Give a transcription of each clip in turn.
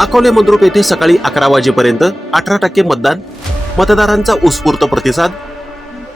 अकोले मंद्रुप येथे सकाळी अकरा वाजेपर्यंत अठरा टक्के मतदान मतदारांचा उत्स्फूर्त प्रतिसाद.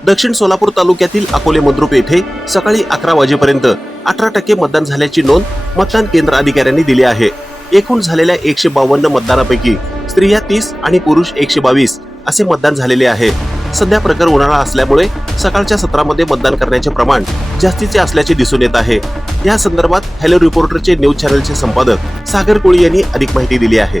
दक्षिण सोलापूर तालुक्यातील अकोले मंद्रुप येथे सकाळी अकरा वाजेपर्यंत अठरा टक्के मतदान झाल्याची नोंद मतदान केंद्र अधिकाऱ्यांनी दिली आहे. एकूण झालेल्या एकशे बावन्न मतदानापैकी स्त्रिया तीस आणि पुरुष एकशे बावीस असे मतदान झालेले आहे. सध्या प्रकार उन्हाळा असल्यामुळे सकाळच्या सत्रामध्ये मतदान करण्याचे प्रमाण जास्तीचे असल्याचे दिसून येत आहे. या संदर्भात हॅलो रिपोर्टरचे न्यूज चॅनलचे संपादक सागर कोळी यांनी अधिक माहिती दिली आहे.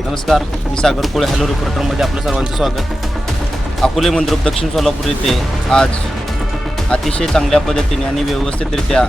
नमस्कार मी सागर कोळी हॅलो रिपोर्टरमध्ये आपलं सर्वांचं स्वागत. अकोले मंद्रुप दक्षिण सोलापूर येथे आज अतिशय चांगल्या पद्धतीने आणि व्यवस्थितरित्या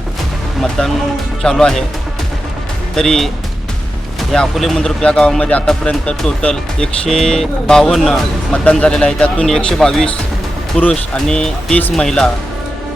मतदान चालू आहे. तरी या अकोले मंद्रुप या गावामध्ये आतापर्यंत टोटल एकशे बावन्न मतदान झालेलं आहे. त्यातून एकशे बावीस पुरुष आणि तीस महिला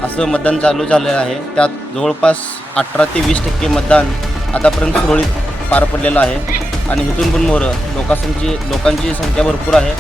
असं मतदान चालू झालेलं आहे. त्यात जवळपास अठरा ते वीस टक्के मतदान आतापर्यंत सुरळीत पार पडलेलं आहे. आणि इथून पण मोर लोकांची लोकांची संख्या भरपूर आहे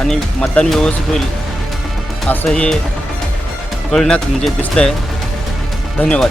आणि मतदान व्यवस्थित होईल असं हे कळण्यात म्हणजे दिसतंय. धन्यवाद.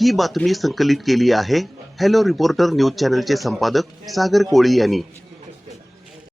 ही बातमी संकलित केली आहे हॅलो रिपोर्टर न्यूज चॅनलचे संपादक सागर कोळी यांनी.